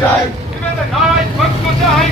চাই।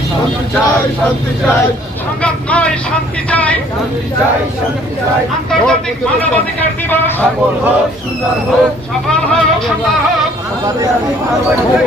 শান্তি চাই শান্তি চাই। সংঘাত নয় শান্তি চাই শান্তি চাই। শান্তি চাই আন্তর্জাতিক মানবাধিকার দিবস। সফল হোক সুন্দর হোক। সফল হোক সুন্দর হোক। আন্তর্জাতিক মানবাধিকার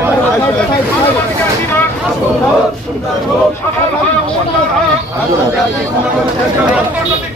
মানবাধিকার দিবস। সফল হোক সুন্দর হোক। সফল হোক সুন্দর হোক। আন্তর্জাতিক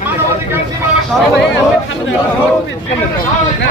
মানবাধিকার দিবস। সফল হোক সুন্দর হোক।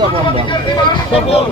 মানবাধিকার দিবস। সফল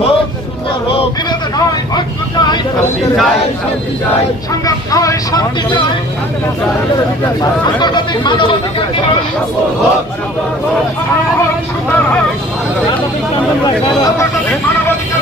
মানবাধিকার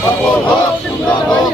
সফল হোক সুন্দর হোক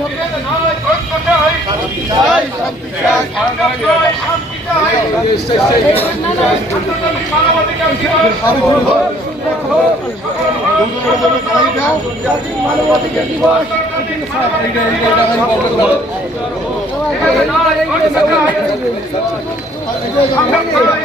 মানবাধিকার দিবস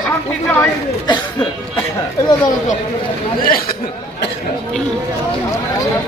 শান্তি চাই